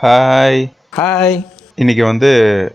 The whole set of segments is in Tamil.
ஹாய் ஹாய் இன்னைக்கு வந்து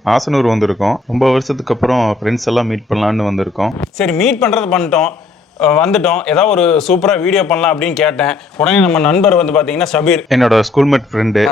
ஆசனூர் வந்திருக்கோம் ரொம்ப வருஷத்துக்கு அப்புறம் ஃப்ரெண்ட்ஸ் எல்லாம் மீட் பண்ணலான்னு வந்திருக்கோம் சரி மீட் பண்ணுறது பண்ணிட்டோம் வந்துட்டோம் ஏதாவது ஒரு சூப்பராக வீடியோ பண்ணலாம் அப்படின்னு கேட்டேன் உடனே நம்ம நண்பர் வந்து பார்த்தீங்கன்னா சபீர் என்னோட ஸ்கூல்மேட் ஃப்ரெண்டு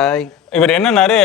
இவர் என்னன்னாரு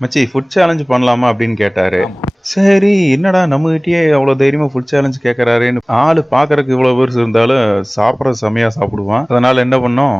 மச்சி ஃபுட் சேலஞ்ச் பண்ணலாமா அப்படின்னு கேட்டாரு சரி என்னடா நம்மகிட்டயே அவ்வளோ தைரியமா ஃபுட் சேலஞ்ச் கேட்கறாருன்னு ஆளு பார்க்கறதுக்கு இவ்வளோ பேர் இருந்தாலும் சாப்பிட்றது செமையா சாப்பிடுவான். அதனால என்ன பண்ணோம்?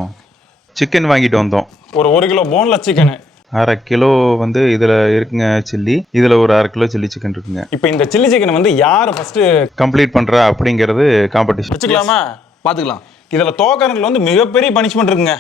சிக்கன் வாங்கிட்டு வந்தோம். ஒரு ஒரு கிலோ போன்லெஸ் சிக்கனு அரை கிலோ வந்து இதுல இருக்குங்க சில்லி இதுல ஒரு அரை கிலோ சில்லி சிக்கன் இருக்குங்க. இப்போ இந்த சில்லி சிக்கன் வந்து யார் ஃபர்ஸ்ட் கம்ப்ளீட் பண்றா அப்படிங்கிறது காம்படிஷன் வச்சுக்கலாமா? பார்த்துக்கலாம் இதில் தோக்கறதுல வந்து மிகப்பெரிய பனிஷ்மெண்ட் இருக்குங்க.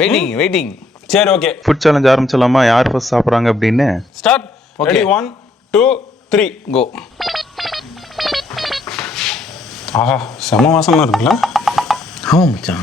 வெயிட்டிங் வெயிட்டிங் சரி ஓகே ஃபுட் சேலஞ்ச் ஆரம்பிச்சிடலாமா? யார் ஃபர்ஸ்ட் சாப்பிட்றாங்க அப்படின்னு? Start. Ready one two three go. ஆஹா செம வாசமா இருக்குல்ல? ஆமாம் மச்சான்.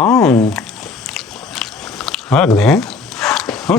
ஆ நல்லா இருக்குதே.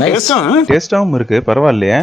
Nice. டேஸ்டாகவும் இருக்கு பரவாயில்லையே.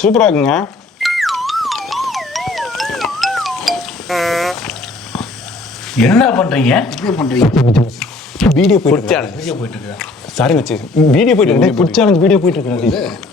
சூப்பராக இருக்குங்க. என்னடா பண்றீங்க? வீடியோ போயிட்டு challenge. வீடியோ போயிட்டு இருக்கா. சாரி மச்சி வீடியோ போயிட்டு இருக்கு. ஃபுட் வீடியோ போயிட்டு இருக்கு.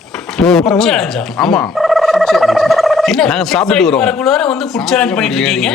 என்ன நாங்க சாப்பிட்டுட்டு வரோம். வந்து ஃபுட் சேலஞ்ச் பண்ணிட்டு இருக்கீங்க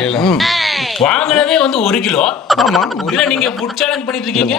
வாங்குனதே வந்து ஒரு கிலோ ஆமா இல்ல நீங்க ஃபுட் சேலஞ்ச் பண்ணிட்டு இருக்கீங்க.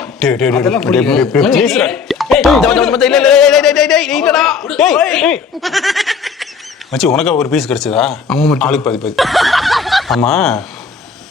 மச்சி உனக்கா ஒரு பீஸ் கிடைச்சதா ஆமா. ஆளுக்கு பாதி பாதி ஆமா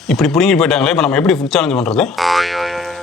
இப்படி புடுங்கிட்டு போயிட்டாங்களே இப்போ நம்ம எப்படி ஃபுட் சேலஞ்ச் பண்றது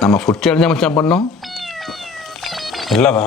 நம்ம ஃபுட் சேலஞ்ச் மச்சான் பண்ணோம் இல்லவா